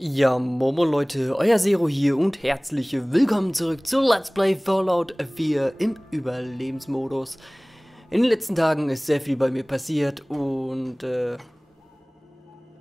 Ja, Momo Leute, euer Zero hier und herzlich willkommen zurück zu Let's Play Fallout 4 im Überlebensmodus. In den letzten Tagen ist sehr viel bei mir passiert und äh,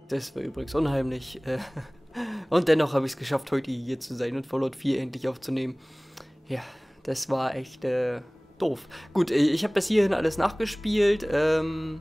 das war übrigens unheimlich. Äh, und dennoch habe ich es geschafft, heute hier zu sein und Fallout 4 endlich aufzunehmen. Ja, das war echt äh, doof. Gut, ich habe bis hierhin alles nachgespielt. Ähm,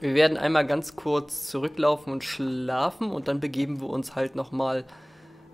wir werden einmal ganz kurz zurücklaufen und schlafen und dann begeben wir uns halt nochmal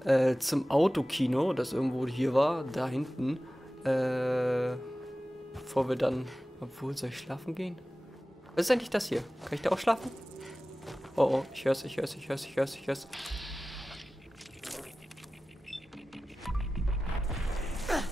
äh, zum Autokino, das irgendwo hier war, da hinten. Äh, bevor wir dann... Obwohl, soll ich schlafen gehen? Was ist eigentlich das hier? Kann ich da auch schlafen? Oh, oh, ich hör's, ich hör's, ich hör's, ich hör's, ich hör's.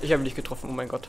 Ich habe nicht getroffen, oh mein Gott.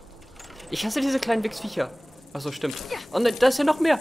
Ich hasse diese kleinen Wichsviecher. Achso, stimmt. Oh nein, da ist ja noch mehr.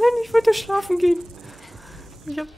Nein, ich wollte schlafen gehen. Ich hab...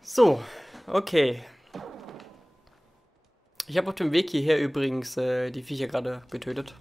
So, okay. Ich habe auf dem Weg hierher übrigens äh, die Viecher gerade getötet.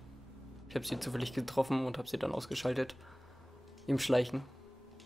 Ich habe sie zufällig getroffen und habe sie dann ausgeschaltet. Im Schleichen.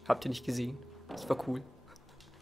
Habt ihr nicht gesehen? Das war cool.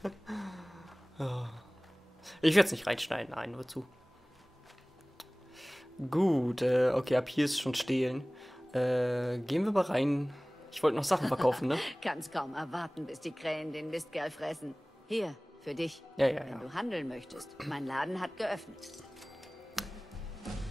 ich werde es nicht reinschneiden, nein, nur zu. Gut, äh, okay, ab hier ist schon stehlen. Äh, gehen wir mal rein. Ich wollte noch Sachen verkaufen, ne? Kannst kaum erwarten, bis die Krähen den Mistkerl fressen. Hier, für dich. Ja, ja, Wenn ja. du handeln möchtest. Mein Laden hat geöffnet.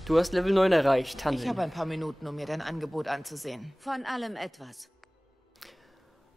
Du hast Level 9 erreicht, Ich Handeln. habe ein paar Minuten, um mir dein Angebot anzusehen. Von allem etwas.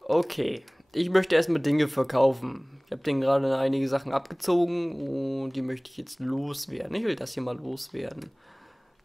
Okay, ich möchte erstmal Dinge verkaufen. Ich habe denen gerade einige Sachen abgezogen und die möchte ich jetzt loswerden. Ich will das hier mal loswerden.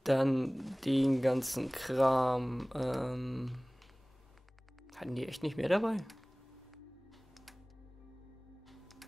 Dann den ganzen Kram. Ähm, hatten die echt nicht mehr dabei?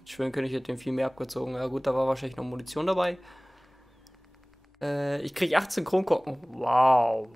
Schwören könnte, ich hätte den viel mehr abgezogen. Ja gut, da war wahrscheinlich noch Munition dabei. Äh, ich kriege 18 Kronkorken. Wow.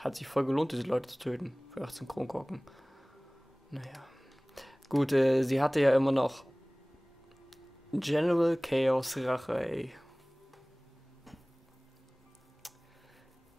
Hat sich voll gelohnt, diese Leute zu töten. Für 18 Kronkorken. Naja. Gut, äh, sie hatte ja immer noch General Chaos Rache, ey.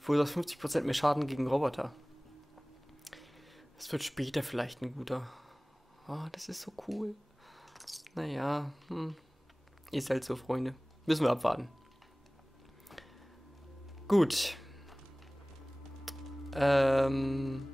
Verursacht 50% mehr Schaden gegen Roboter. Das wird später vielleicht ein guter. Oh, das ist so cool. Naja, hm. Ist halt so, Freunde. Müssen wir abwarten. Gut. Ähm.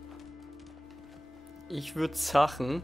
Ich würde sagen,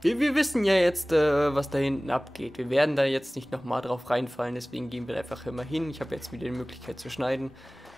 wir, wir wissen ja jetzt, äh, was da hinten abgeht. Wir werden da jetzt nicht nochmal drauf reinfallen, deswegen gehen wir einfach immer hin. Ich habe jetzt wieder die Möglichkeit zu schneiden.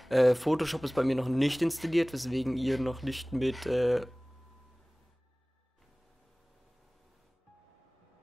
Äh, Photoshop ist bei mir noch nicht installiert, weswegen ihr noch nicht mit... Äh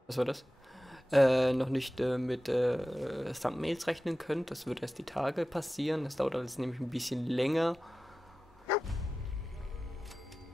was war das? Äh, noch nicht äh, mit äh, Thumbnails rechnen könnt. Das wird erst die Tage passieren. Das dauert alles nämlich ein bisschen länger.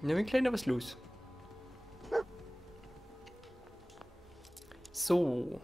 Ja, mein Kleiner, was los? So.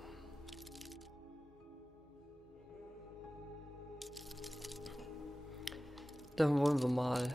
Dann wollen wir mal.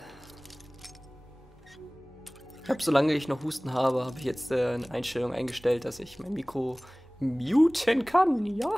Ich habe, solange ich noch Husten habe, habe ich jetzt äh, eine Einstellung eingestellt, dass ich mein Mikro muten kann. Ja,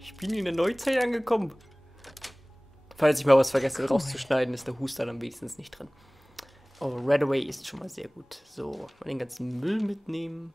ich bin in der Neuzeit angekommen. Falls ich mal was vergesse rauszuschneiden, ist der Huster dann wenigstens nicht drin. Oh, Redaway ist schon mal sehr gut. So, mal den ganzen Müll mitnehmen.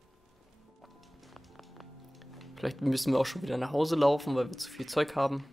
Vielleicht müssen wir auch schon wieder nach Hause laufen, weil wir zu viel Zeug haben.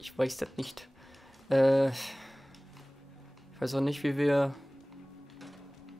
Ich weiß das nicht. Äh, ich weiß auch nicht, wie wir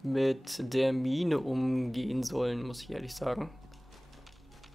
mit der Mine umgehen sollen, muss ich ehrlich sagen.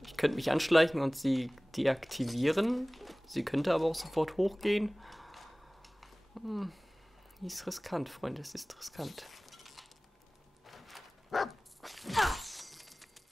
Ich könnte mich anschleichen und sie deaktivieren. Sie könnte aber auch sofort hochgehen. Hm, ist riskant, Freunde, es ist riskant.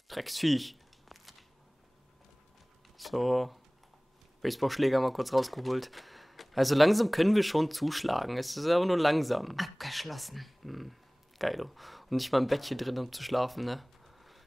Drecksviech. So. Baseballschläger mal kurz rausgeholt. Also langsam können wir schon zuschlagen. Es ist aber nur langsam. Abgeschlossen. Geilo. Und nicht mal ein Bettchen drin, um zu schlafen, ne?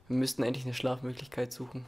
Wir müssten endlich eine Schlafmöglichkeit suchen.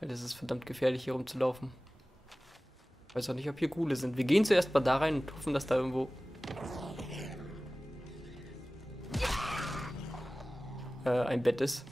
Weil das ist verdammt gefährlich, hier rumzulaufen. Weiß auch nicht, ob hier Gule sind. Wir gehen zuerst mal da rein und hoffen, dass da irgendwo... Äh, ein Bett ist.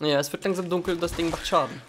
Naja, es wird langsam dunkel, das Ding macht Schaden.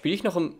Spiele ich noch im...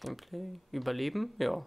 Gameplay? Überleben? Ja.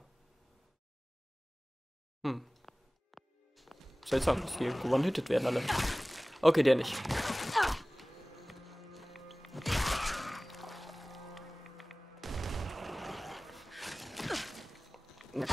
Hm. Seltsam, dass die gewonnen werden alle. Okay, der nicht.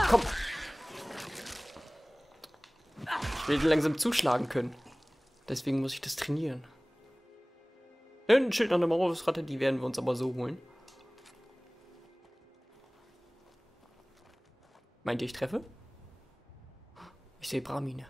Komm. Ich will langsam zuschlagen können. Deswegen muss ich das trainieren. Ein Schild an der Maurusratte, die werden wir uns aber so holen. Meint ihr, ich treffe? Ich sehe Bramine.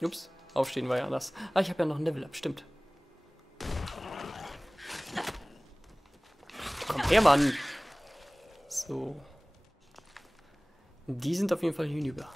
Ups, aufstehen war ja anders. Ah, ich habe ja noch ein Level-Up, stimmt. Komm her, Mann. So. Die sind auf jeden Fall hinüber.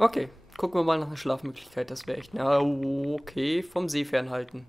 Okay, gucken wir mal nach einer Schlafmöglichkeit. Das wäre echt... Na, okay, vom See fernhalten.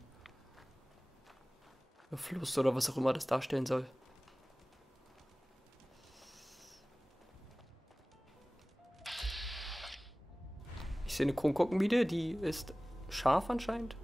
Fluss oder was auch immer das darstellen soll. Ich sehe eine Kronkockenmiede, die ist scharf anscheinend.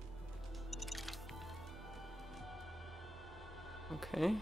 Okay.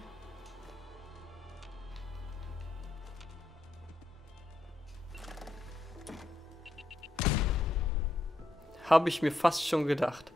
Habe ich mir fast schon gedacht.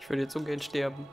Ich würde jetzt ungern sterben.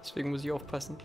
Deswegen muss ich aufpassen.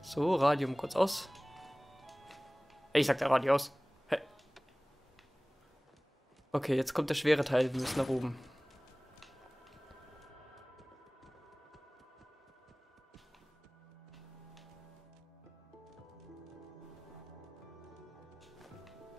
So, Radium kurz aus. Ich sag der Radio aus. Hä? Okay, jetzt kommt der schwere Teil. Wir müssen nach oben.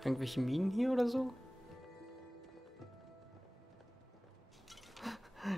Irgendwelche Minen hier oder so?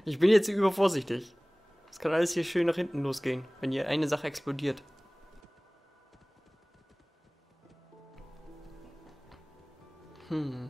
Ich bin jetzt übervorsichtig. Es kann alles hier schön nach hinten losgehen, wenn hier eine Sache explodiert. Hm.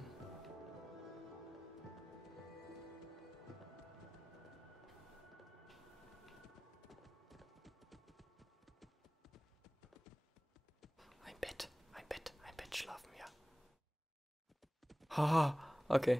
Haha, okay.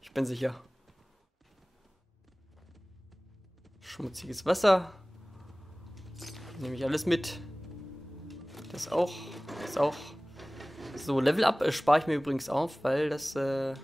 Ich bin sicher. Schmutziges Wasser. Nehme ich alles mit. Das auch. Das auch. So, Level Up äh, spare ich mir übrigens auf, weil das, äh,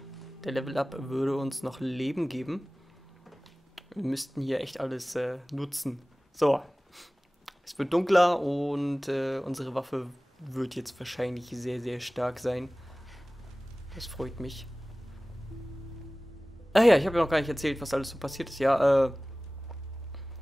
der Level Up würde uns noch Leben geben. Wir müssten hier echt alles äh, nutzen. So. Es wird dunkler und äh, unsere Waffe wird jetzt wahrscheinlich sehr, sehr stark sein. Das freut mich. Ah ja, ich habe ja noch gar nicht erzählt, was alles so passiert ist. Ja, äh,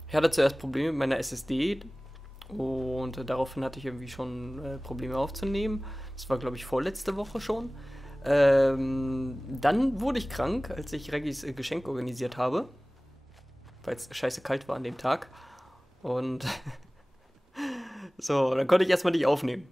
ich hatte zuerst Probleme mit meiner SSD und äh, daraufhin hatte ich irgendwie schon äh, Probleme aufzunehmen. Das war, glaube ich, vorletzte Woche schon. Ähm, dann wurde ich krank, als ich Reggis äh, Geschenk organisiert habe. Weil es scheiße kalt war an dem Tag. Und so, dann konnte ich erstmal nicht aufnehmen.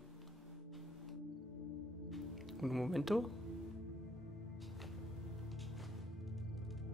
Un momento.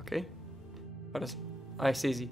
Okay. War das? Ah, ich sehe sie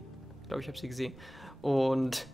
glaube, ich habe sie gesehen. Und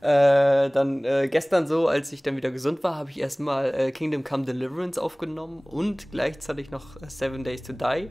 äh, dann äh, gestern so, als ich dann wieder gesund war, habe ich erstmal äh, Kingdom Come Deliverance aufgenommen und gleichzeitig noch äh, Seven Days to Die.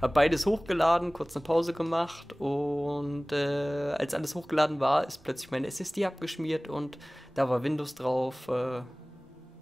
Habe beides hochgeladen, kurz eine Pause gemacht und äh, als alles hochgeladen war, ist plötzlich meine SSD abgeschmiert und da war Windows drauf äh,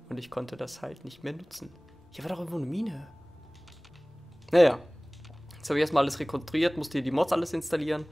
und ich konnte das halt nicht mehr nutzen. Hier war doch irgendwo eine Mine. Naja, Jetzt habe ich erstmal alles rekonstruiert, musste hier die Mods alles installieren.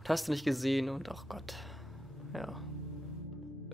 Und hast du nicht gesehen und ach Gott. Ja.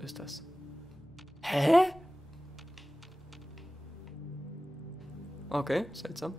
Ist das. Hä? Okay, seltsam.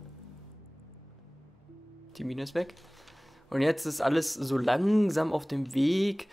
Die Mine ist weg. Und jetzt ist alles so langsam auf dem Weg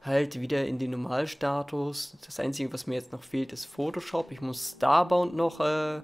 halt wieder in den Normalstatus. Das Einzige, was mir jetzt noch fehlt, ist Photoshop. Ich muss Starbound noch äh,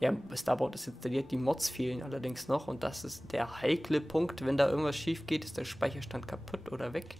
ja, Starboard ist installiert, die Mods fehlen allerdings noch und das ist der heikle Punkt. Wenn da irgendwas schief geht, ist der Speicherstand kaputt oder weg.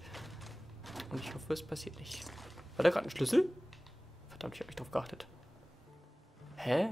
Und ich hoffe, es passiert nicht. War da gerade ein Schlüssel? Verdammt, ich habe nicht drauf geachtet. Hä?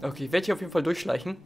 Okay, ich werde hier auf jeden Fall durchschleichen.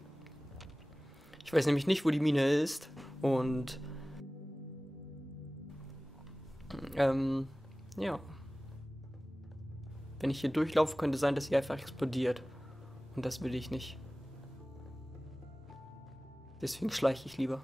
Ich weiß nämlich nicht, wo die Mine ist. Und... Ähm... Ja. Wenn ich hier durchlaufe, könnte sein, dass sie einfach explodiert. Und das will ich nicht. Deswegen schleiche ich lieber.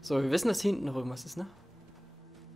So, wir wissen, dass hinten noch irgendwas ist, ne?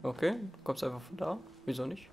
Okay, du kommst einfach von da. Wieso nicht?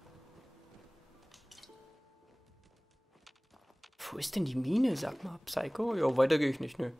Wo ist denn die Mine? Sag mal, Psycho? Ja, weiter gehe ich nicht, ne?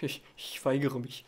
Ich, ich weigere mich.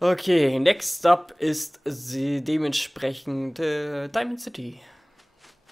Okay, next up ist dementsprechend äh, Diamond City.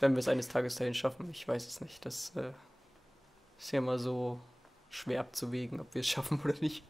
Wenn wir es eines Tages dahin schaffen, ich weiß es nicht. Das äh, ist ja mal so schwer abzuwägen, ob wir es schaffen oder nicht.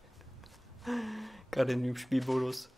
Gerade in dem Spielmodus.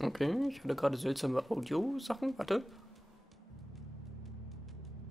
Okay, ich hatte gerade seltsame Audio-Sachen. Warte.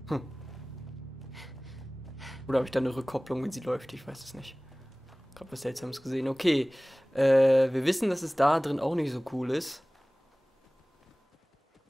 Hm. Oder habe ich da eine Rückkopplung, wenn sie läuft? Ich weiß es nicht. Gerade was Seltsames gesehen. Okay, äh, wir wissen, dass es da drin auch nicht so cool ist.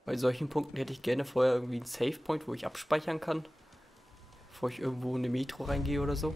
Bei solchen Punkten hätte ich gerne vorher irgendwie einen Save-Point, wo ich abspeichern kann. Bevor ich irgendwo in eine Metro reingehe oder so.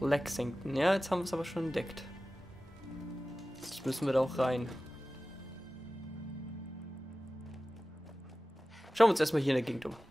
Lexington. Ja, jetzt haben wir es aber schon entdeckt. Jetzt müssen wir da auch rein. Schauen wir uns erstmal hier in der Gegend um.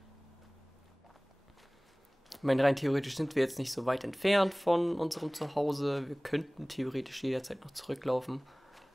Ich meine, rein theoretisch sind wir jetzt nicht so weit entfernt von unserem Zuhause. Wir könnten theoretisch jederzeit noch zurücklaufen.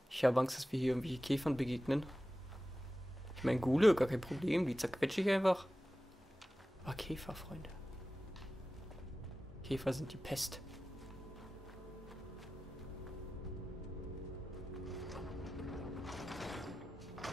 Ich habe Angst, dass wir hier irgendwelche Käfern begegnen. Ich meine, Gule, gar kein Problem. Die zerquetsche ich einfach. Aber Käfer, Freunde. Käfer sind die Pest.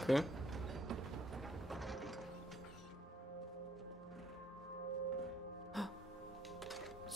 Okay.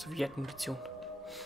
Sowjetmunition.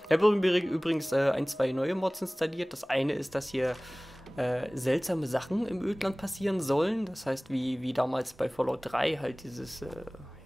Ich habe übrigens äh, ein, zwei neue Mods installiert. Das eine ist, dass hier äh, seltsame Sachen im Ödland passieren sollen. Das heißt, wie, wie damals bei Fallout 3 halt dieses, äh,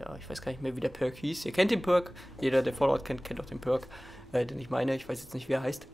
ja, ich weiß gar nicht mehr, wie der Perk hieß. Ihr kennt den Perk. Jeder, der Fallout kennt, kennt auch den Perk, äh, den ich meine. Ich weiß jetzt nicht, wie er heißt.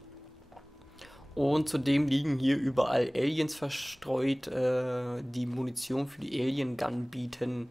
Und zudem liegen hier überall Aliens verstreut, äh, die Munition für die Alien Gun bieten.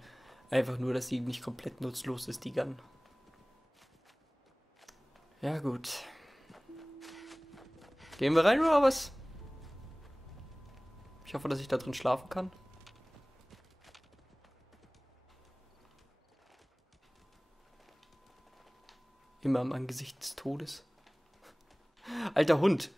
Einfach nur, dass sie nicht komplett nutzlos ist, die Gun. Ja, gut. Gehen wir rein oder was? Ich hoffe, dass ich da drin schlafen kann. Immer am Angesicht des Todes. Alter Hund.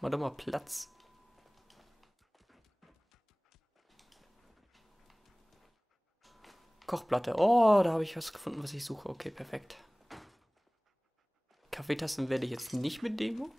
Mach doch mal Platz. Kochplatte. Oh, da habe ich was gefunden, was ich suche. Okay, perfekt. Kaffeetassen werde ich jetzt nicht mit Demo.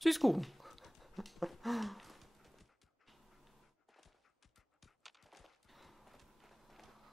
Süßkuchen. Haben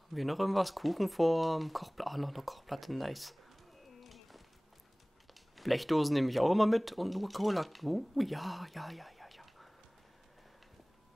wir noch irgendwas? Kuchen vor Kochplatte. Ah, noch eine Kochplatte. Nice. Blechdosen nehme ich auch immer mit und nur Cola. Uh, ja, ja, ja, ja.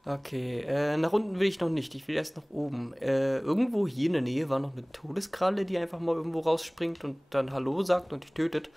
Okay, äh, nach unten will ich noch nicht. Ich will erst nach oben. Äh, irgendwo hier in der Nähe war noch eine Todeskralle, die einfach mal irgendwo rausspringt und dann Hallo sagt und dich tötet.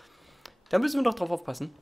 Da müssen wir doch drauf aufpassen.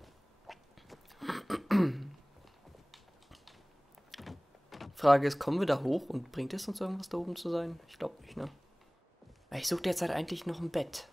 Frage ist, kommen wir da hoch und bringt es uns irgendwas da oben zu sein? Ich glaube nicht, ne? Ich suche derzeit eigentlich noch ein Bett.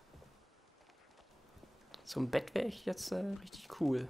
So ein Bett wäre ich jetzt äh, richtig cool.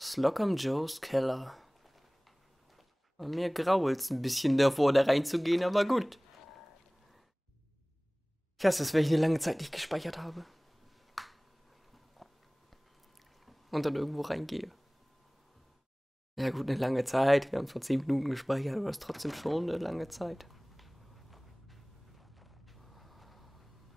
Slocum Joes Keller. Mir grault's ein bisschen davor, da reinzugehen, aber gut. Ich hasse es, wenn ich eine lange Zeit nicht gespeichert habe. Und dann irgendwo reingehe. Ja gut, eine lange Zeit. Wir haben vor 10 Minuten gespeichert, aber es ist trotzdem schon eine lange Zeit.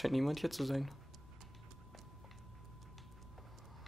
Scheint niemand hier zu sein.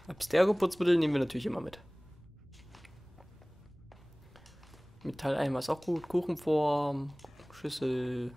Abstergo-Putzmittel nehmen wir natürlich immer mit. Metalleimer ist auch gut. Kuchenform, Schüssel.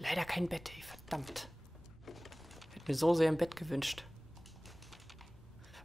Leider kein Bett, ey, verdammt. Hätte mir so sehr ein Bett gewünscht.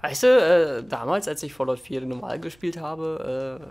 Weißt du, äh, damals, als ich Fallout 4 normal gespielt habe,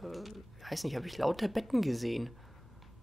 äh, weiß nicht, habe ich lauter Betten gesehen.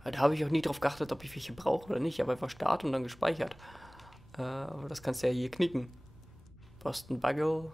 Da habe ich auch nie drauf geachtet, ob ich welche brauche oder nicht. Ich habe einfach Start und dann gespeichert. Äh, aber das kannst du ja hier knicken. Boston Bugle.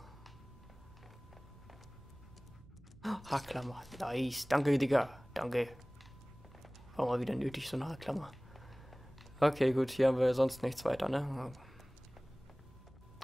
Haarklammer. Nice. Danke, Digga. Danke. War mal wieder nötig, so eine Haarklammer. Okay, gut. Hier haben wir sonst nichts weiter, ne?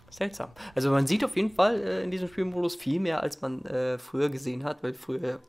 Seltsam. Also man sieht auf jeden Fall äh, in diesem Spielmodus viel mehr, als man äh, früher gesehen hat, weil früher,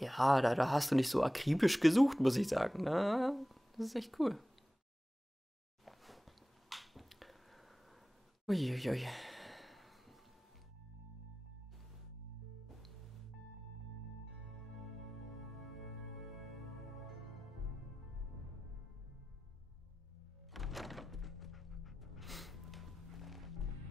ja, da, da hast du nicht so akribisch gesucht, muss ich sagen. Na, das ist echt cool. Uiuiui. Ui.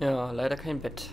Ja, leider kein Bett.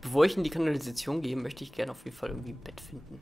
Bevor ich in die Kanalisation gehe, möchte ich gerne auf jeden Fall irgendwie ein Bett finden.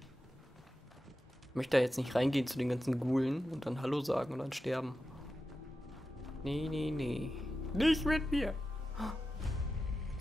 Ich möchte da jetzt nicht reingehen zu den ganzen Gulen und dann Hallo sagen und dann sterben. Nee, nee, nee. Nicht mit mir.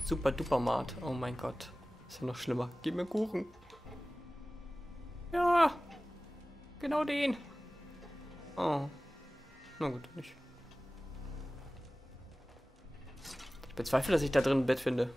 Super duper Mart. Oh mein Gott. Ist ja noch schlimmer. Gib mir Kuchen. Ja. Genau den. Oh. Na gut, nicht. Ich bezweifle, dass ich da drin ein Bett finde.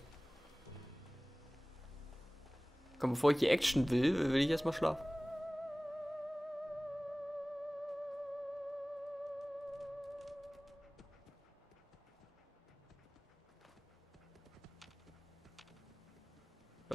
Komm, bevor ich hier Action will, will ich erstmal schlafen.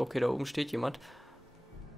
Okay, da oben steht jemand.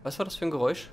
Was war das für ein Geräusch?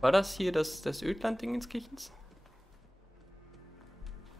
War das hier das, das Ödland-Ding ins Kirchens?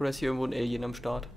Oder ist hier irgendwo ein Alien am Start?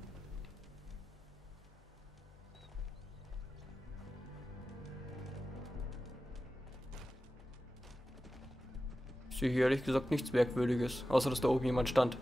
Ich sehe hier ehrlich gesagt nichts Merkwürdiges, außer dass da oben jemand stand.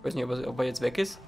Ich weiß nicht, ob er, ob er jetzt weg ist.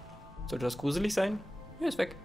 Sollte das gruselig sein? Er ist weg.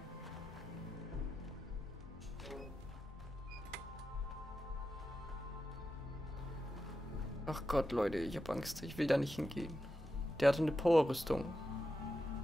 Gott, Leute, ich habe Angst. Ich will da nicht hingehen. Der hatte eine Powerrüstung.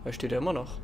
Da steht er immer noch.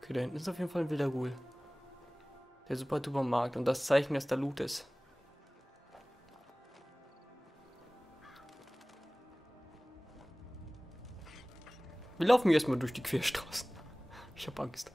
Okay, da hinten ist auf jeden Fall ein wilder Ghoul. Der super duper Markt und das Zeichen, dass da Loot ist. Wir laufen hier erstmal durch die Querstraßen. Ich hab Angst.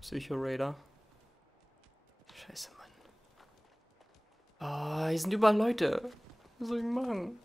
Psycho Raider. Scheiße, Mann. Ah, hier sind überall Leute. Was soll ich machen?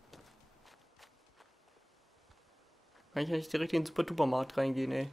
Kann ich nicht direkt in den Super Duper Markt reingehen, ey.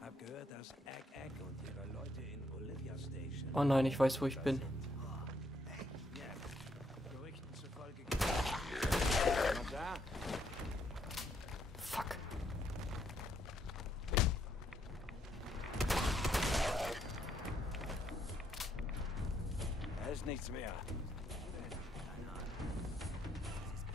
Hab gehört, dass Egg Egg und ihre Leute in Olivia Station. Oh nein, ich weiß, wo ich bin.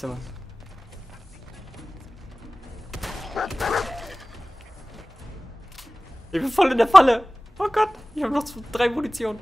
Scheiße, Mann. Ich bin voll in der Falle. Oh Gott, ich habe noch drei Munition.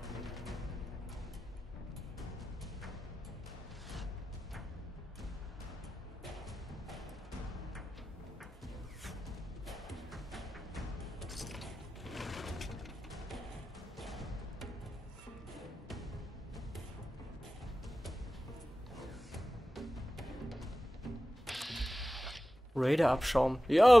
Raider-Abschaum. Ja,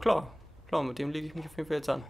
klar. Klar, mit dem lege ich mich auf jeden Fall jetzt an.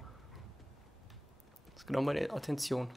Das ist genau meine Attention.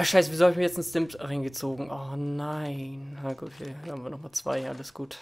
Ah, scheiße, wieso habe ich mir jetzt einen Stimp reingezogen? Oh nein. Na gut, hier haben wir nochmal zwei, alles gut.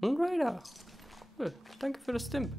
Ein Raider. Cool, danke für das Stimp.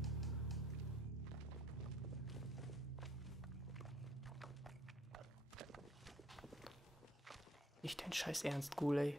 Nicht dein scheiß Ernst, Ghoul,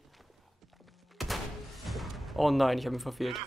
Oh nein, ich habe ihn verfehlt.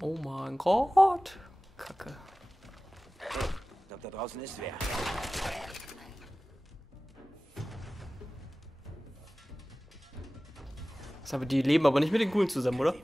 Oh mein Gott. Kacke. Da draußen ist wer. Das aber die leben aber nicht mit den Ghoulen zusammen, oder?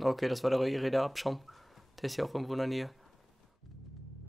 Okay, das war der Räderabschaum. Der ist ja auch irgendwo in der Nähe.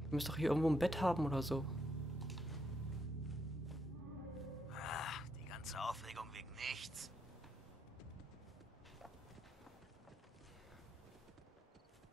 Ihr müsst doch hier irgendwo ein Bett haben oder so. Die ganze Aufregung wegen nichts.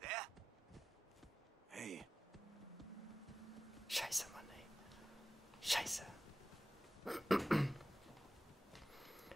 Wer? Hey, Scheiße, Mann, ey. Scheiße.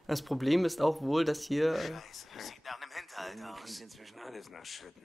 Das Problem ist auch wohl, dass hier... äh, das sieht nach einem Hinterhalt aus. inzwischen alles nachschütten.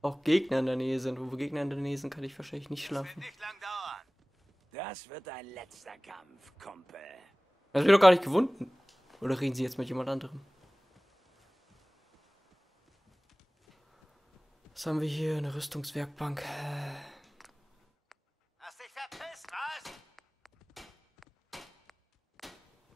auch Gegner in der Nähe sind. Wo Gegner in der Nähe sind, kann ich wahrscheinlich nicht schlafen. Nicht lang dauern. Das wird ein letzter Kampf, Kumpel. Das wird doch gar nicht gewunden. Oder reden Sie jetzt mit jemand anderem? Was haben wir hier? Eine Rüstungswerkbank. Äh, Hast dich verpisst, was?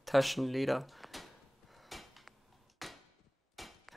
Taschenleder.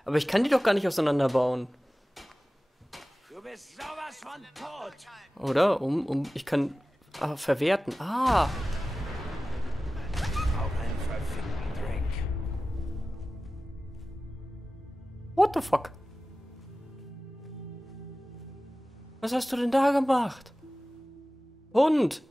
Aber ich kann die doch gar nicht auseinanderbauen. Du bist sowas von tot. Oder? Um, um, ich kann ah, verwerten. Ah, what the fuck? Was hast du denn da gemacht? Hund!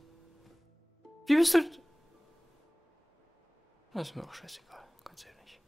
Wie bist du... Das ist mir auch scheißegal, ganz ehrlich.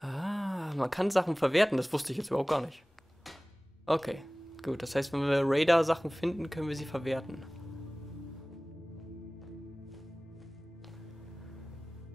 Ah, man kann Sachen verwerten, das wusste ich jetzt überhaupt gar nicht. Okay, gut, das heißt, wenn wir Radar-Sachen finden, können wir sie verwerten.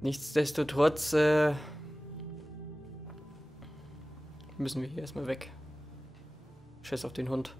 Nichtsdestotrotz äh, müssen wir hier erstmal weg. Scheiß auf den Hund.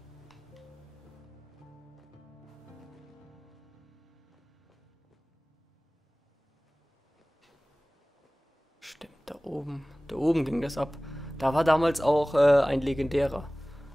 Oben. Da oben ging das ab. Da war damals auch äh, ein legendärer.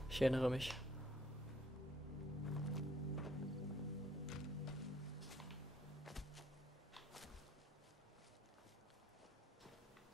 Ich erinnere mich.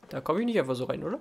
Da komme ich nicht einfach so rein, oder?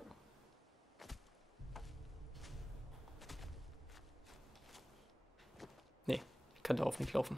Nee, ich kann darauf nicht laufen.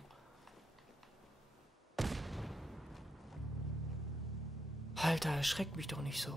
Alter, erschreckt mich doch nicht so.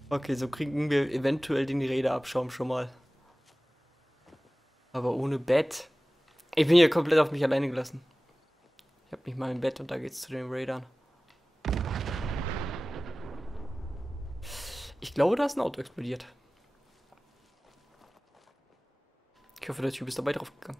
Okay, so kriegen wir eventuell den Räderabschaum schon mal. Aber ohne Bett. Ich bin hier komplett auf mich alleine gelassen. Ich habe nicht mal ein Bett und da geht's zu den Raidern. Ich glaube, da ist ein Auto explodiert. Ich hoffe, der Typ ist dabei drauf gegangen.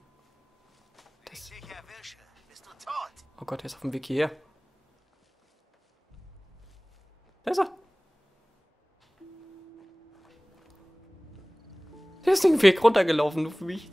Wenn ich dich erwische, bist du tot. Oh Gott, er ist auf dem Weg hierher. Da ist er. Der ist den Weg runtergelaufen, nur für mich.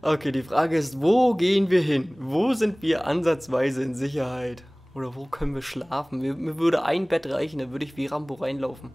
Okay, die Frage ist, wo gehen wir hin? Wo sind wir ansatzweise in Sicherheit? Oder wo können wir schlafen? Mir, mir würde ein Bett reichen, dann würde ich wie Rambo reinlaufen.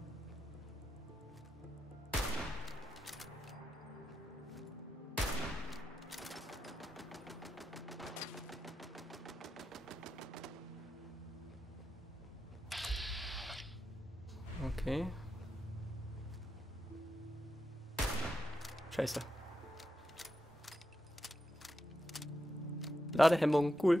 Ladehemmung, cool.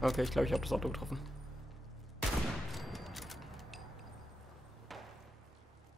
Okay, ich glaube, ich habe das Auto getroffen.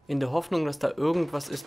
In der Hoffnung, dass da irgendwas ist,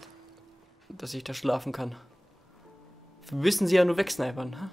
dass ich da schlafen kann. Wir wissen sie ja nur wegsnipern, ha?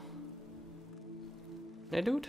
Na, Dude?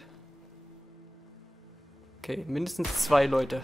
Okay, mindestens zwei Leute.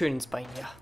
schön ins Bein, ja.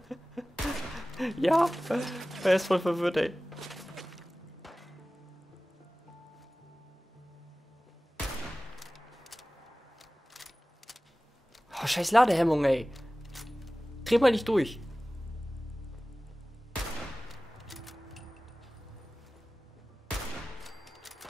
ja, er ist voll verwirrt, ey. Oh, scheiß Ladehemmung, ey. Dreh mal nicht durch.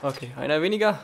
Okay, einer weniger.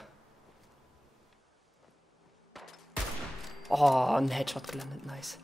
Oh, ein Headshot gelandet, nice.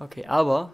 Okay, aber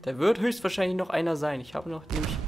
da wird höchstwahrscheinlich noch einer sein. Ich habe noch nämlich...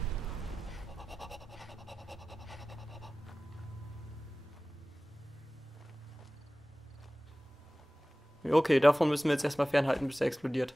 Okay, davon müssen wir jetzt erstmal fernhalten, bis er explodiert.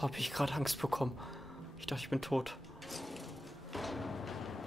Habe ich gerade Angst bekommen. Ich dachte, ich bin tot.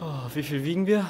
Oh, wie viel wiegen wir?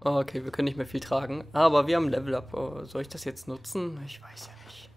Okay, wir können nicht mehr viel tragen, aber wir haben Level Up. Oh, soll ich das jetzt nutzen? Ich weiß ja nicht.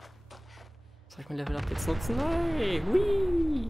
Soll ich mein Level Up jetzt nutzen? Nein! Hui!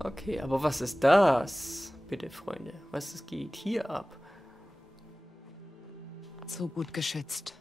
Okay, aber was ist das? Bitte, Freunde. Was geht hier ab? So gut geschützt.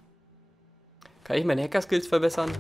Kann ich meine Hacker-Skills verbessern?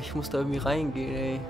Ich muss da irgendwie reingehen, ey.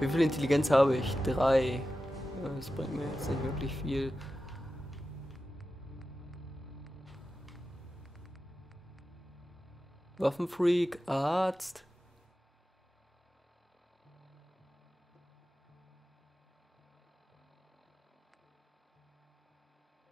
Wie viel Intelligenz habe ich? Drei. Das bringt mir jetzt nicht wirklich viel. Waffenfreak, Arzt.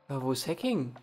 Ja, wo ist Hacking?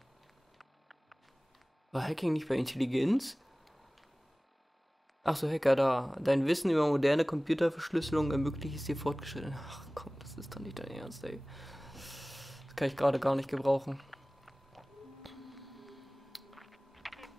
War Hacking nicht bei Intelligenz? Ach so, Hacker da. Dein Wissen über moderne Computerverschlüsselung ermöglicht es dir fortgeschritten. Ach komm, das ist doch nicht dein Ernst, ey. Das kann ich gerade gar nicht gebrauchen.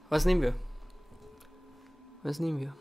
Was nehmen wir? Was nehmen wir?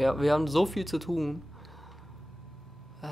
Ja, wir haben so viel zu tun. Äh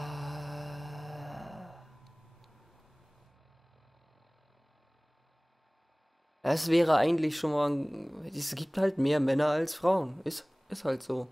es wäre eigentlich schon mal. Es gibt halt mehr Männer als Frauen. Ist ist halt so.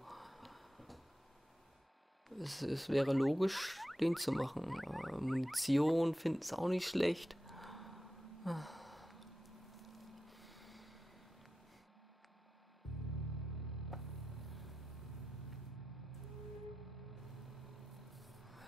Es, es wäre logisch, den zu machen. Äh, Munition finden es auch nicht schlecht.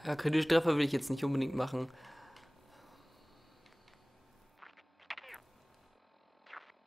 Ja, kritische Treffer will ich jetzt nicht unbedingt machen.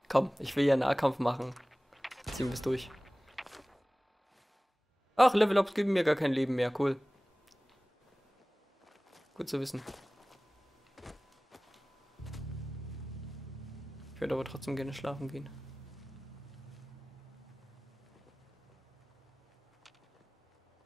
Komm, ich will ja Nahkampf machen. Ziehen wir es durch. Ach, Level-Ups geben mir gar kein Leben mehr. Cool. Gut zu wissen. Ich würde aber trotzdem gerne schlafen gehen.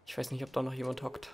Ich weiß nicht, ob da noch jemand hockt.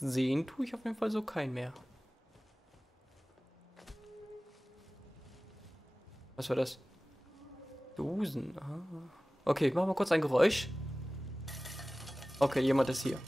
Sehen tue ich auf jeden Fall so keinen mehr. Was war das? Dosen. Ah. Okay, machen wir kurz ein Geräusch. Okay, jemand ist hier.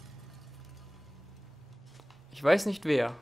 Ich weiß nicht wer.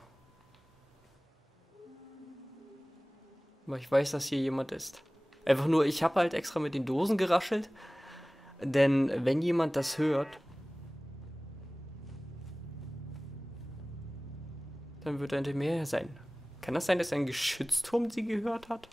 Aber ich weiß, dass hier jemand ist. Einfach nur, ich habe halt extra mit den Dosen geraschelt. Denn wenn jemand das hört, Dann wird er hinter mir sein. Kann das sein, dass ein Geschützturm sie gehört hat?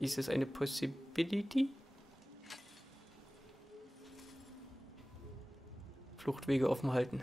Ist es eine Possibility? Fluchtwege offen halten.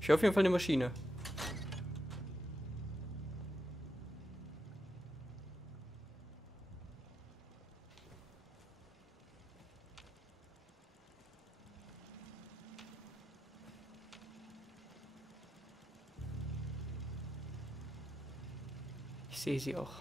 Ich höre auf jeden Fall eine Maschine. Sehe sie auch.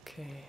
Okay.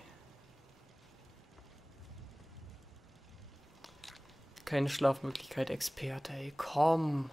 Keine Schlafmöglichkeit, Experte, ey, komm.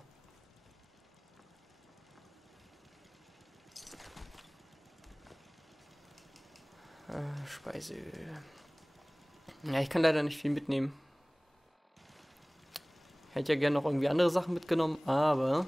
Äh, Speiseöl. Ja, ich kann leider nicht viel mitnehmen. Hätte ja gerne noch irgendwie andere Sachen mitgenommen, aber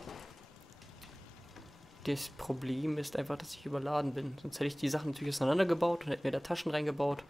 Das Problem ist einfach, dass ich überladen bin. Sonst hätte ich die Sachen natürlich auseinandergebaut und hätte mir da Taschen reingebaut.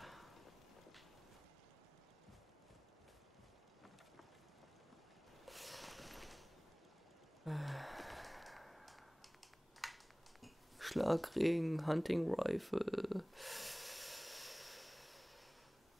Schlagring, Hunting Rifle.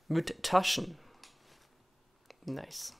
Mit Taschen. Nice.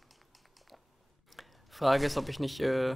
Frage ist, ob ich nicht, äh,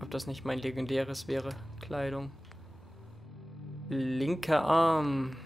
ob das nicht mein legendäres wäre. Kleidung. Linker Arm.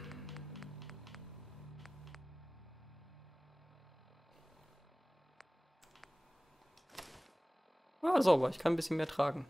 Ah, sauber. Ich kann ein bisschen mehr tragen.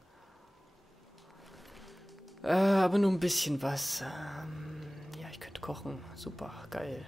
Äh, aber nur ein bisschen was. Ähm, ja, ich könnte kochen. Super, geil.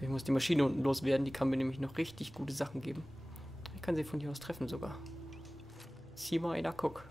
Ich muss die Maschine unten loswerden. Die kann mir nämlich noch richtig gute Sachen geben. Ich kann sie von hier aus treffen sogar. Zieh mal einer, guck.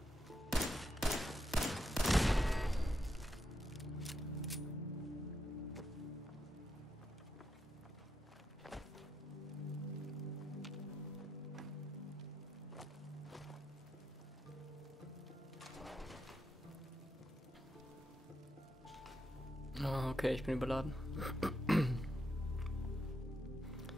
Ah, okay, ich bin überladen.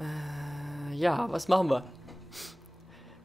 äh, ja, was machen wir?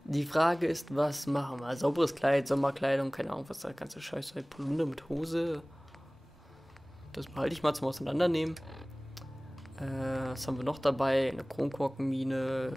Die Frage ist, was machen wir? Sauberes Kleid, Sommerkleidung, keine Ahnung, was da ganze Scheiße. Polunder mit Hose. Das behalte ich mal zum Auseinandernehmen. Äh, was haben wir noch dabei? Eine Kronkorkenmine.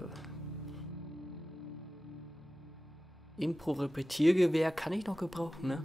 Impro-Repetiergewehr kann ich noch gebrauchen, ne?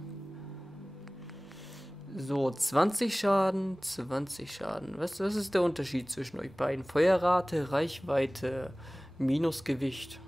So, 20 Schaden, 20 Schaden. Was, was ist der Unterschied zwischen euch beiden? Feuerrate, Reichweite, Minusgewicht.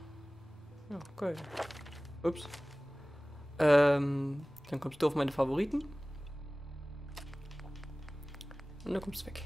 Ja, geil. Ups. Ähm, dann kommst du auf meine Favoriten. Und dann kommst du weg.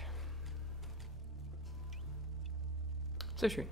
Sehr schön.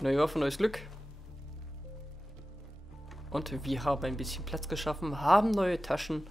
Neue Waffe, neues Glück. Und wir haben ein bisschen Platz geschaffen, haben neue Taschen.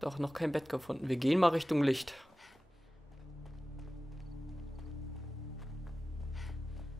Doch noch kein Bett gefunden. Wir gehen mal Richtung Licht.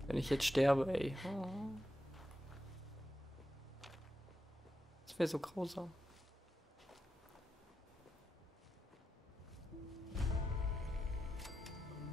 Wenn ich jetzt sterbe, ey. Oh. Das wäre so grausam.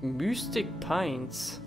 Mystic Pines.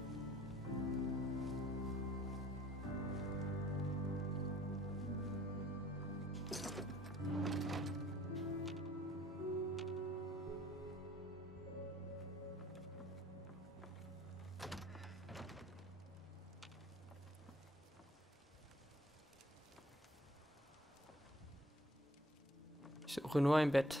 Ich suche nur ein Bett.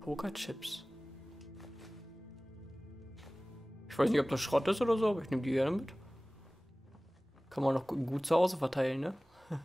Pokerchips. Ich weiß nicht, ob das Schrott ist oder so, aber ich nehme die gerne mit. Kann man noch gut zu Hause verteilen, ne?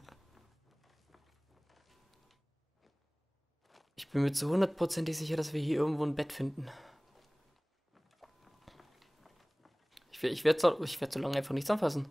Ich bin mir zu hundertprozentig sicher, dass wir hier irgendwo ein Bett finden. Ich, ich werde so, werd so lange einfach nichts anfassen.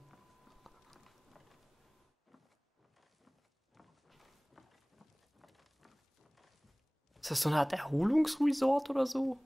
Ist das so eine Art Erholungsresort oder so?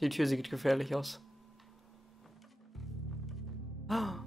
Die Tür sieht gefährlich aus. Ah.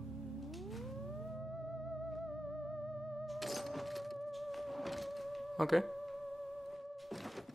Okay.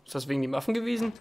Ist das wegen dem Affen gewesen?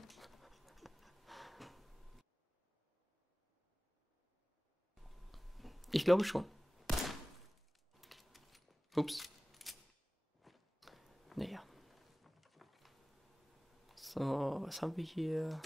Ich glaube schon. Ups. Naja. So, was haben wir hier?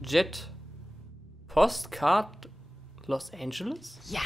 Jet Postcard Los Angeles? Ja.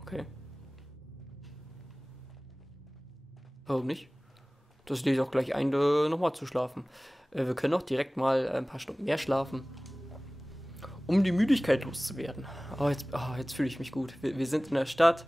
Okay. Warum nicht? Das lädt auch gleich ein, äh, nochmal zu schlafen. Äh, wir können auch direkt mal ein paar Stunden mehr schlafen. Um die Müdigkeit loszuwerden. Oh, jetzt, oh, jetzt fühle ich mich gut. Wir, wir, sind in der Stadt.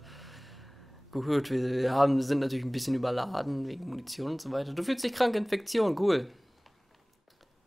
Gut, wir haben, sind natürlich ein bisschen überladen wegen Munition und so weiter. Du fühlst dich krank, Infektion, cool.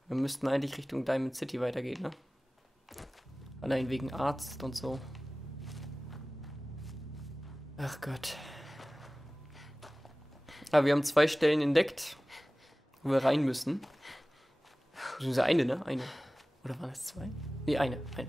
Wir müssten eigentlich Richtung Diamond City weitergehen, ne? Allein wegen Arzt und so. Ach Gott. Aber wir haben zwei Stellen entdeckt, wo wir rein müssen. Beziehungsweise eine, ne? Eine. Oder waren das zwei? Ne, eine. Eine.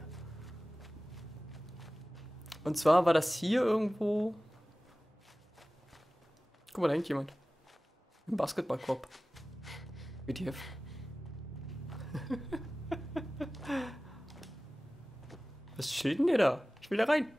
Und zwar war das hier irgendwo. Guck mal, da hängt jemand. Im Basketballkorb. WTF. Was steht denn der da? Ich will da rein.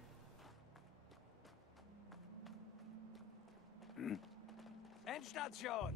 Endstation!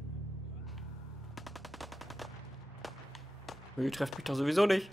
Ihr trefft mich doch sowieso nicht.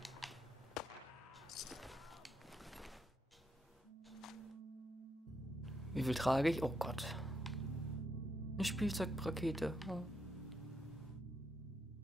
Wie viel trage ich? Oh Gott. Eine Spielzeugrakete. Oh.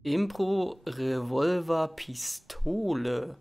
Impro Revolver Pistole.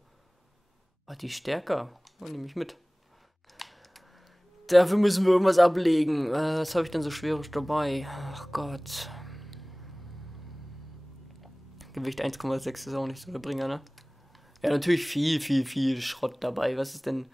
War die stärker? Oh, nehme ich mit. Dafür müssen wir irgendwas ablegen. Äh, was habe ich denn so schweres dabei? Ach Gott. Gewicht 1,6 ist auch nicht so der Bringer, ne? Ja, natürlich viel, viel, viel Schrott dabei. Was ist denn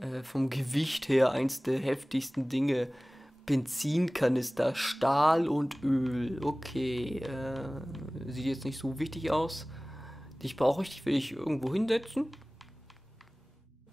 äh, vom Gewicht her eins der heftigsten Dinge? Benzinkanister, Stahl und Öl. Okay, äh, sieht jetzt nicht so wichtig aus. Dich brauche ich, will ich irgendwo hinsetzen.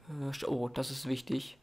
Äh, oh, das ist wichtig.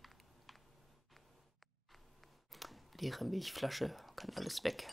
Leere Milchflasche, kann alles weg.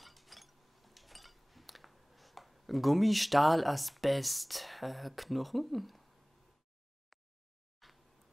Gummi, Stahl, Asbest, äh, Knochen.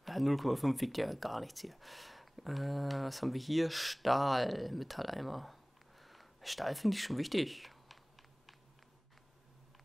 Ja, 0,5 wiegt ja gar nichts hier. Äh, was haben wir hier? Stahl, Metalleimer. Stahl finde ich schon wichtig.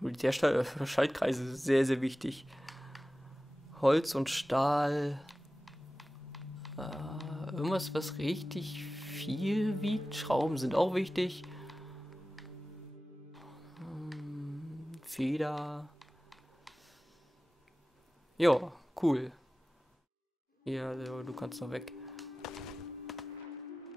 Militärschaltkreise, sehr, sehr wichtig. Holz und Stahl. Äh, irgendwas, was richtig viel wiegt. Schrauben sind auch wichtig. Hm, Feder. Ja, cool. Ja, du kannst noch weg.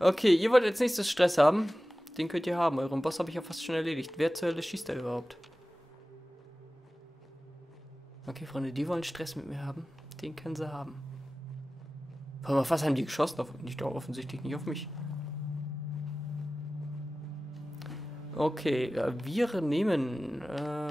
Okay, ihr wollt jetzt nächstes Stress haben. Den könnt ihr haben. Euren Boss habe ich ja fast schon erledigt. Wer zur Hölle schießt da überhaupt? Okay, Freunde, die wollen Stress mit mir haben. Den können sie haben. Aber was haben die geschossen? Auf, nicht offensichtlich nicht auf mich. Okay, äh, wir nehmen... Äh,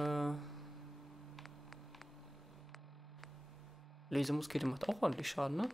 Lasermuskete macht auch ordentlich Schaden, ne?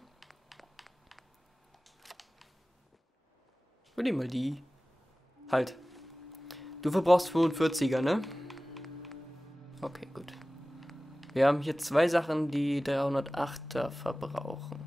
Wir nehmen mal die. Halt. Du verbrauchst 45er, ne? Okay, gut. Wir haben hier zwei Sachen, die 308er verbrauchen.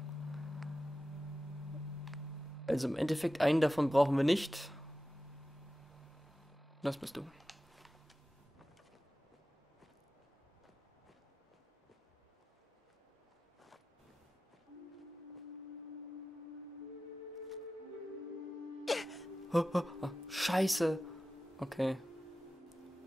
Also im Endeffekt einen davon brauchen wir nicht. Das bist du. Scheiße. Okay.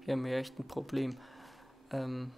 Wir haben hier echt ein Problem. Ähm.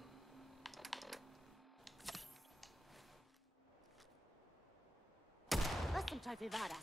Was zum Teufel war das?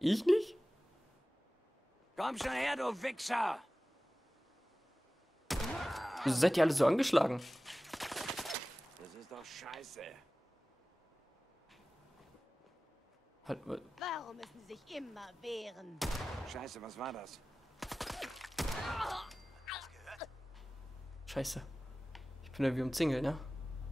Ich nicht? Komm schon her, du Wichser! Wieso seid ihr alle so angeschlagen? Das ist doch scheiße. Halt, Warum müssen sie sich immer wehren? Scheiße, was war das? scheiße. Ich bin ja wie umzingelt, ne?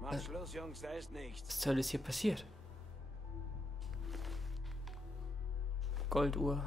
Mach Schluss, Jungs, da ist nichts. Was Hölle ist hier passiert? Golduhr.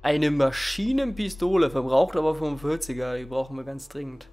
Eine Maschinenpistole, verbraucht aber 45er. Die brauchen wir ganz dringend.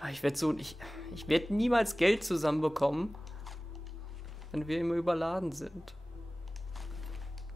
Ah, ich werde so. Ich, ich werde niemals Geld zusammenbekommen, wenn wir immer überladen sind.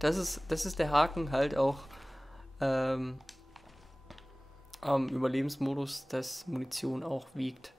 Das ist, das ist der Haken halt auch ähm, am Überlebensmodus, dass Munition auch wiegt.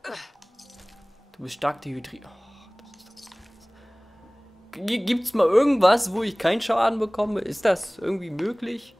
Du bist stark dehydriert. Oh, es mal irgendwas, wo ich keinen Schaden bekomme? Ist das irgendwie möglich?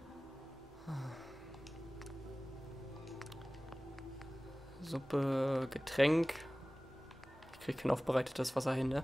Suppe, Getränk. Ich kriege kein aufbereitetes Wasser hin, ne?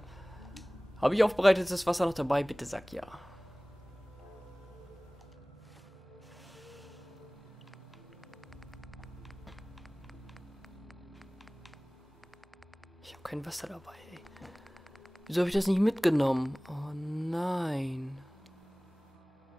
Habe ich aufbereitetes Wasser noch dabei? Bitte sag ja. Ich habe kein Wasser dabei, ey. Wieso habe ich das nicht mitgenommen? Oh nein.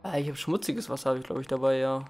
Ah, ich habe schmutziges Wasser, habe ich glaube ich dabei, ja.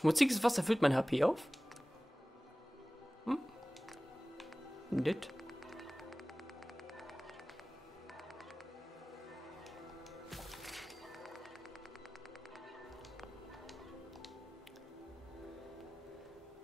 Schmutziges Wasser füllt mein HP auf? Hm? Nett.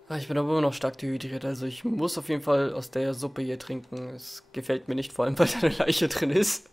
Ah, Ich bin aber immer noch stark dehydriert, also ich muss auf jeden Fall aus der Suppe hier trinken. Es gefällt mir nicht, vor allem weil da eine Leiche drin ist.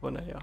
Aber naja.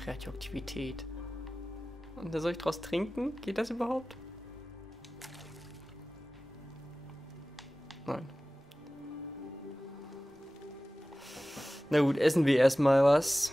Diese Radioaktivität. Und da soll ich draus trinken? Geht das überhaupt? Nein. Na gut, essen wir erstmal was.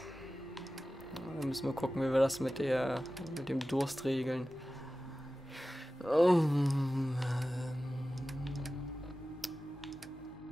Dann müssen wir gucken, wie wir das mit der mit dem Durst regeln. Oh, ähm,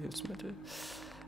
Hilfsmittel.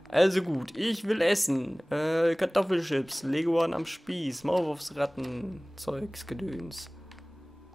Also gut, ich will essen. Äh, Kartoffelchips, Leguan am Spieß, Maulwurfsratten, Zeugs, Gedöns.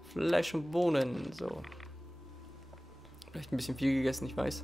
Fleisch und Bohnen, so. Vielleicht ein bisschen viel gegessen, ich weiß.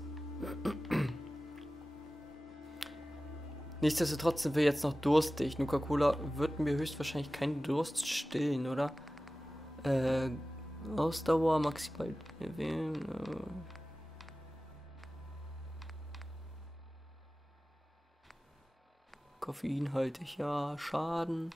Nichtsdestotrotz sind wir jetzt noch durstig. Nuka-Cola wird mir höchstwahrscheinlich keinen Durst stillen, oder? Äh, Ausdauer maximal erwähnen. Äh. Koffeinhaltig, ja. Schaden.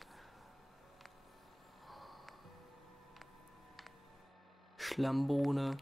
Schlammbohne.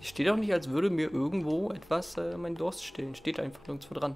Steht auch nicht, als würde mir irgendwo etwas äh, mein Durst stillen. Steht einfach nirgendwo dran.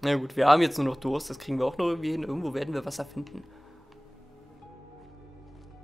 Na gut, wir haben jetzt nur noch Durst. Das kriegen wir auch noch irgendwie hin. Irgendwo werden wir Wasser finden.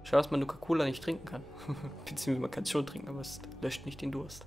Schade, dass man Coca-Cola nicht trinken kann. Beziehungsweise man kann es schon trinken, aber es löscht nicht den Durst.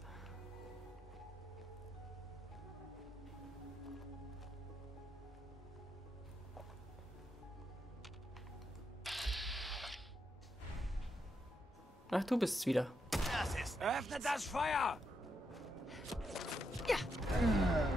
Ach, du bist es wieder. Das ist. Öffnet das Feuer!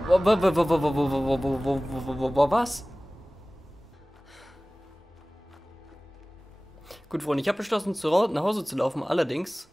Wa- wa- Gut, Freunde, ich habe beschlossen, zu nach Hause zu laufen. Allerdings.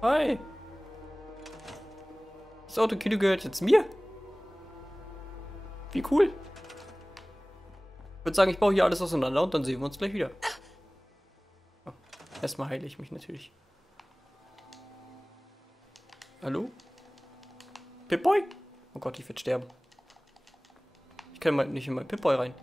Hi. Das Autokino gehört jetzt mir. Wie cool. Ich würde sagen, ich baue hier alles auseinander und dann sehen wir uns gleich wieder. Erstmal heile ich mich natürlich. Hallo? Pip-Boy? Oh Gott, ich werde sterben. Ich kann mal nicht in mein Pip-Boy rein.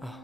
Ah.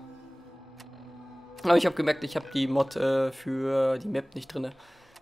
Aber ich habe gemerkt, ich habe die Mod äh, für die Map nicht drin.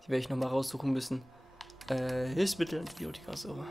Die werde ich nochmal raussuchen müssen. Äh, Hilfsmittel, Antibiotika, so.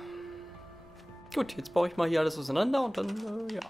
Gut, jetzt baue ich mal hier alles auseinander und dann, äh, ja.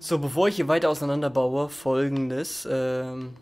So, bevor ich hier weiter auseinander baue, folgendes. Ähm,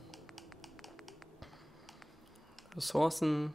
Ressourcen.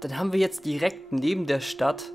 Dann haben wir jetzt direkt neben der Stadt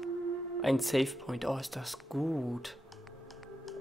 ein Save Point. Oh, ist das gut.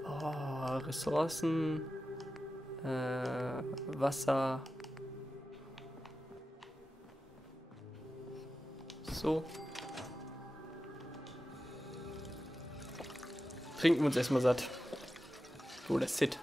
Oh, Ressourcen. Äh, Wasser. So. Trinken wir uns erstmal satt. Oder Sit.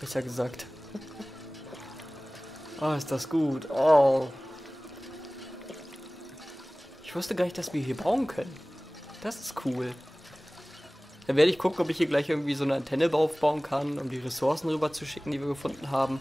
Besser gesagt. Oh, ist das gut. Oh. Ich wusste gar nicht, dass wir hier bauen können. Das ist cool. Dann werde ich gucken, ob ich hier gleich irgendwie so eine Antenne aufbauen kann, um die Ressourcen rüber zu schicken, die wir gefunden haben.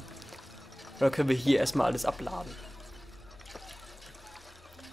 Oder können wir hier erstmal alles abladen?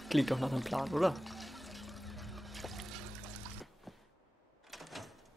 Klingt doch nach einem Plan, oder?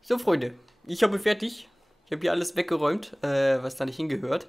So, Freunde. Ich habe fertig. Ich habe hier alles weggeräumt, äh, was da nicht hingehört.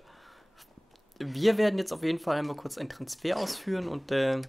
Wir werden jetzt auf jeden Fall einmal kurz einen Transfer ausführen und äh,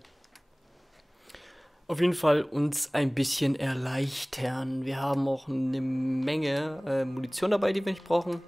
auf jeden Fall uns ein bisschen erleichtern. Wir haben auch eine Menge äh, Munition dabei, die wir nicht brauchen.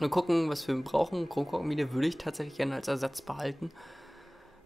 Mal gucken, was wir brauchen. Kronkorkenmine würde ich tatsächlich gerne als Ersatz behalten.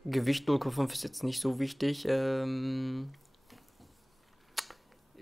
Gewicht 0,5 ist jetzt nicht so wichtig. Ähm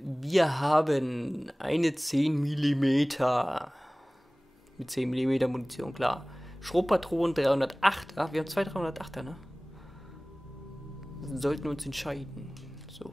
wir haben eine 10 mm mit 10 mm Munition, klar. Schrotpatronen 308er. Wir haben zwei 308er, ne? Sollten uns entscheiden. So.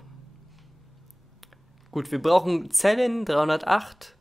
Gut, wir brauchen Zellen 308.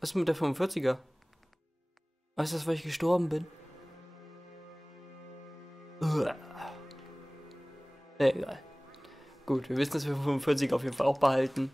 Was ist mit der 45er? Weißt du das, weil ich gestorben bin? Uah. Egal. Gut, wir wissen, dass wir 45 auf jeden Fall auch behalten.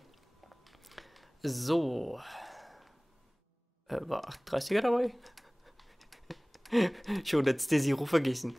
So. Äh, war 38er dabei? Schon jetzt die Zero vergessen.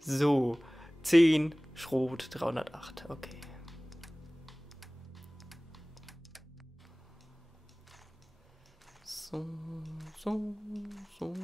So. 10, Schrot, 308. Okay. So, so, so.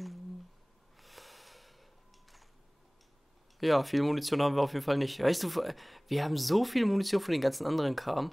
Ja, viel Munition haben wir auf jeden Fall nicht. Weißt du, wir haben so viel Munition von den ganzen anderen Kram.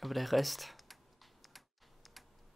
Aber der Rest.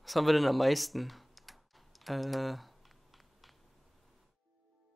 Was haben wir denn am meisten? Äh.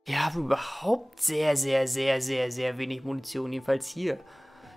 Wir haben überhaupt sehr, sehr, sehr, sehr, sehr wenig Munition. Jedenfalls hier.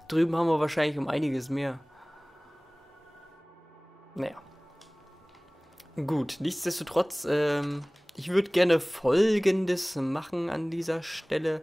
Drüben haben wir wahrscheinlich um einiges mehr. Naja. Gut, nichtsdestotrotz, ähm, ich würde gerne Folgendes machen an dieser Stelle.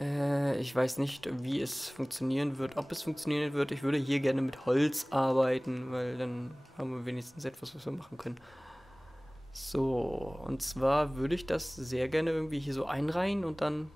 Äh, ich weiß nicht, wie es funktionieren wird, ob es funktionieren wird. Ich würde hier gerne mit Holz arbeiten, weil dann haben wir wenigstens etwas, was wir machen können. So, und zwar würde ich das sehr gerne irgendwie hier so einreihen und dann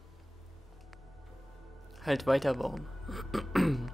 halt weiterbauen.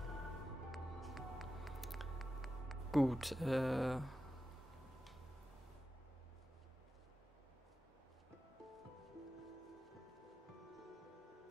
Gut, äh...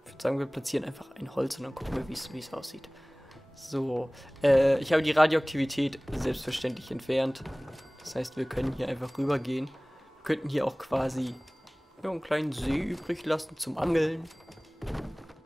Ich würde sagen, wir platzieren einfach ein Holz und dann gucken wir, wie es aussieht. So, äh, ich habe die Radioaktivität selbstverständlich entfernt. Das heißt, wir können hier einfach rübergehen könnten hier auch quasi ja, einen kleinen See übrig lassen zum Angeln.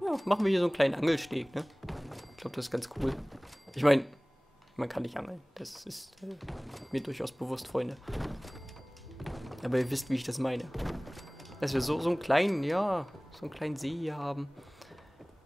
Ja, machen wir hier so einen kleinen Angelsteg, ne? Ich glaube, das ist ganz cool. Ich meine, man kann nicht angeln. Das ist äh, mir durchaus bewusst, Freunde. Aber ihr wisst, wie ich das meine. Dass wir so, so einen kleinen, ja, so einen kleinen See hier haben.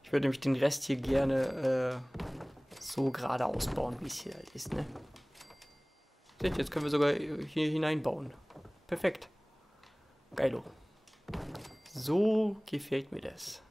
Ich würde nämlich den Rest hier gerne äh, so gerade ausbauen, wie es hier halt ist, ne? Seht, jetzt können wir sogar hier hineinbauen. Perfekt. Geilo. So gefällt mir das.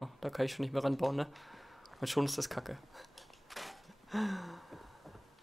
Oh, da kann ich schon nicht mehr ranbauen, ne? Und schon ist das kacke.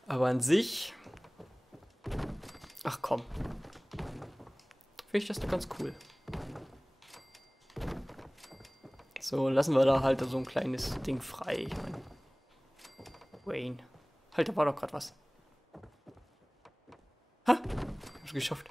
Aber an sich... Ach komm. Finde ich das doch ganz cool. So, lassen wir da halt so ein kleines Ding frei. Ich meine... Wayne. Halt, da war doch gerade was. Ha! Hab's geschafft.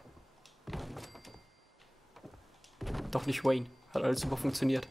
Doch nicht Wayne. Hat alles super funktioniert.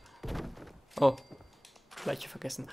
Oh. Leiche vergessen.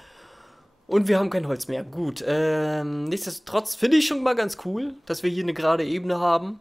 Und wir haben kein Holz mehr. Gut. Ähm, nichtsdestotrotz finde ich schon mal ganz cool, dass wir hier eine gerade Ebene haben.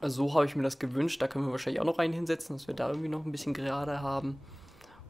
Also so habe ich mir das gewünscht. Da können wir wahrscheinlich auch noch einen hinsetzen, dass wir da irgendwie noch ein bisschen gerade haben.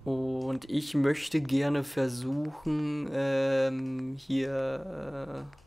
Und ich möchte gerne versuchen, ähm, hier... Äh,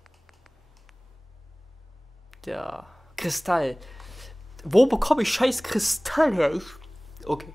der Kristall. Wo bekomme ich scheiß Kristall her? Ich, okay.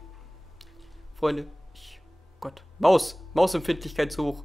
Freunde, ich, Gott. Maus. Mausempfindlichkeit zu hoch.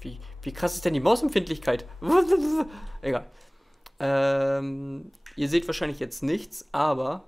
Wie, wie krass ist denn die Mausempfindlichkeit? Egal. Ähm, ihr seht wahrscheinlich jetzt nichts, aber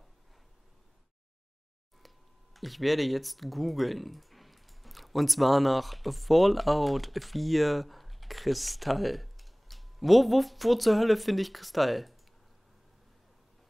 ich werde jetzt googeln. Und zwar nach Fallout 4 Kristall. Wo, wo, wo zur Hölle finde ich Kristall?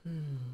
Hm.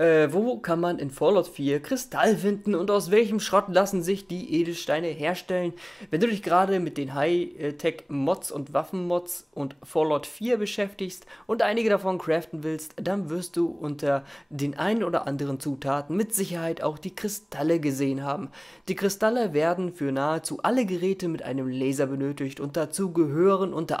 Äh, wo kann man in Fallout 4 Kristall finden und aus welchem Schrott lassen sich die Edelsteine herstellen? Wenn du dich gerade mit den High-Tech-Mods und Waffenmods und Fallout 4 beschäftigst und einige davon craften willst, dann wirst du unter den ein oder anderen Zutaten mit Sicherheit auch die Kristalle gesehen haben. Die Kristalle werden für nahezu alle Geräte mit einem Laser benötigt und dazu gehören unter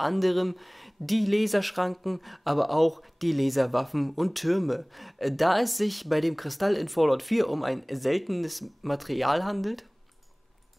anderem die Laserschranken, aber auch die Laserwaffen und Türme. Da es sich bei dem Kristall in Fallout 4 um ein seltenes Material handelt,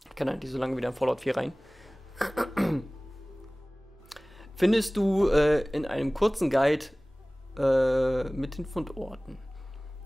ich kann eigentlich so lange wieder in Fallout 4 rein, findest du äh, in einem kurzen Guide äh, mit den Fundorten.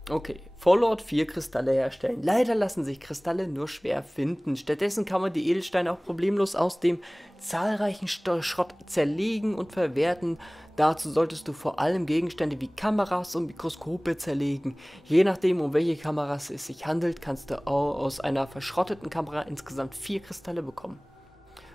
Okay, Fallout 4 Kristalle herstellen. Leider lassen sich Kristalle nur schwer finden. Stattdessen kann man die Edelsteine auch problemlos aus dem zahlreichen Schrott zerlegen und verwerten. Dazu solltest du vor allem Gegenstände wie Kameras und Mikroskope zerlegen. Je nachdem, um welche Kameras es sich handelt, kannst du au- aus einer verschrotteten Kamera insgesamt vier Kristalle bekommen.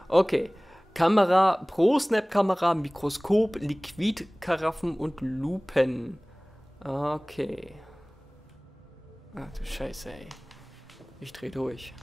Okay. Kamera, Pro-Snap-Kamera, Mikroskop, Liquidkaraffen und Lupen. Okay. Ach du Scheiße, ey. Ich dreh durch.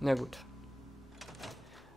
Na gut.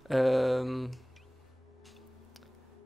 Ähm.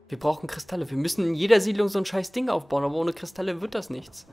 Wir brauchen Kristalle. Wir müssen in jeder Siedlung so ein scheiß Ding aufbauen, aber ohne Kristalle wird das nichts.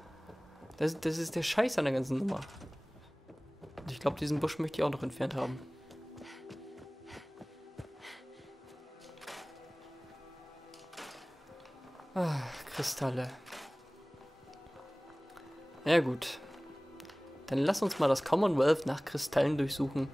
Das, das ist der Scheiß an der ganzen Nummer. Und ich glaube, diesen Busch möchte ich auch noch entfernt haben. Ah, Kristalle. Ja gut. Dann lass uns mal das Commonwealth nach Kristallen durchsuchen,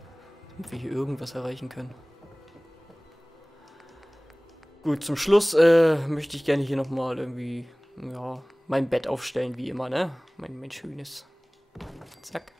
damit wir hier irgendwas erreichen können. Gut, zum Schluss äh, möchte ich gerne hier nochmal irgendwie, ja, mein Bett aufstellen, wie immer, ne? Mein, mein schönes. Zack.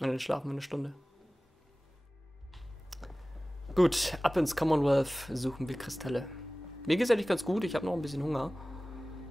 Und dann schlafen wir eine Stunde. Gut, ab ins Commonwealth suchen wir Kristalle. Mir geht's eigentlich ganz gut, ich habe noch ein bisschen Hunger.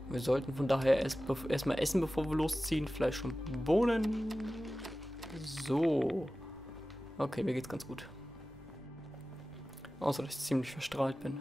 Wir sollten von daher erstmal essen, bevor wir losziehen. Fleisch und Bohnen. So. Okay, mir geht's ganz gut. Außer, dass ich ziemlich verstrahlt bin.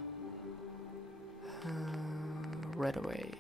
Äh, Right away.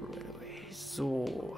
Right away. So.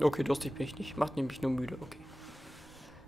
Okay, durstig bin ich nicht. Macht nämlich nur müde. Okay.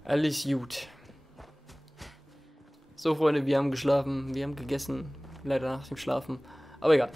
Alles gut. So, Freunde, wir haben geschlafen. Wir haben gegessen. Leider nach dem Schlafen. Aber egal.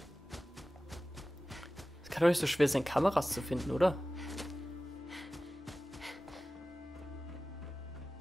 Es kann doch nicht so schwer sein, Kameras zu finden, oder?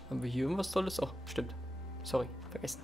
Haben wir hier irgendwas Tolles? Oh, stimmt. Sorry, vergessen.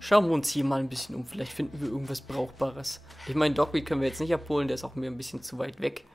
Schauen wir uns hier mal ein bisschen um. Vielleicht finden wir irgendwas Brauchbares. Ich meine, Dogweed können wir jetzt nicht abholen. Der ist auch mir ein bisschen zu weit weg,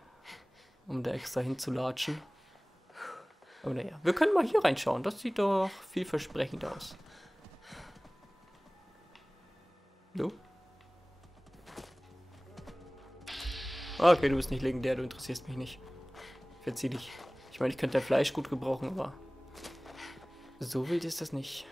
um da extra hinzulatschen. Aber naja, wir können mal hier reinschauen. Das sieht doch vielversprechend aus. Du? Ah, Okay, du bist nicht legendär, du interessierst mich nicht. Verzieh dich. Ich meine, ich könnte dein Fleisch gut gebrauchen, aber so wild ist das nicht.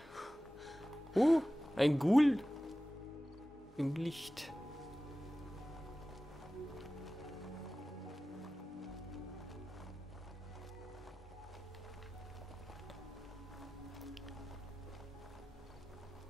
Oh, ein Ghoul. Im Licht.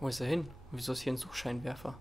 Wo ist er hin? Wieso ist hier ein Suchscheinwerfer?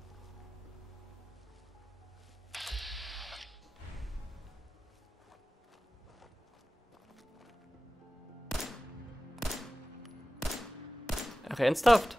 Ach, ernsthaft?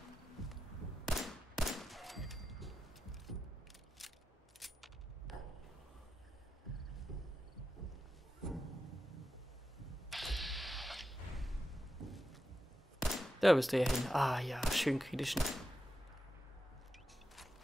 Da bist du ja hin. Ah ja, schön kritischen.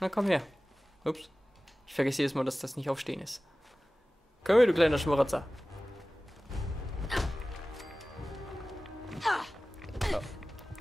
Na komm her. Ups. Ich vergesse jedes Mal, dass das nicht aufstehen ist. Komm her, du kleiner Schmarotzer.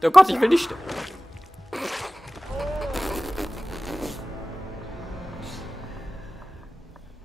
Oh Gott, ich will nicht.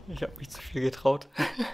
Ich habe mich zu viel getraut.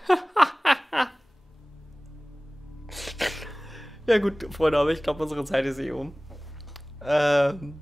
ja gut, Freunde, aber ich glaube, unsere Zeit ist eh um. Ähm,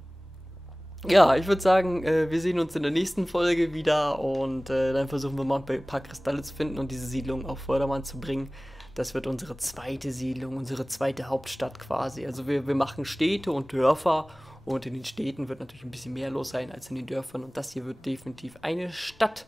ja, ich würde sagen, äh, wir sehen uns in der nächsten Folge wieder und äh, dann versuchen wir mal ein paar Kristalle zu finden und diese Siedlung auf Vordermann zu bringen. Das wird unsere zweite Siedlung, unsere zweite Hauptstadt quasi. Also wir, wir machen Städte und Dörfer und in den Städten wird natürlich ein bisschen mehr los sein als in den Dörfern und das hier wird definitiv eine Stadt,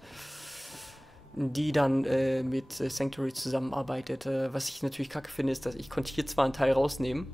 die dann äh, mit äh, Sanctuary zusammenarbeitet. Äh, was ich natürlich kacke finde, ist, dass ich konnte hier zwar einen Teil rausnehmen,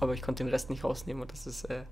aber ich konnte den Rest nicht rausnehmen und das ist äh,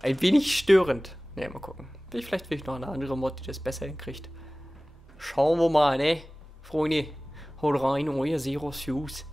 ein wenig störend. Ne, mal gucken. Vielleicht will ich noch eine andere Mod, die das besser hinkriegt. Schauen wir mal, ne? Freunde, haut rein, euer Zero Hughes.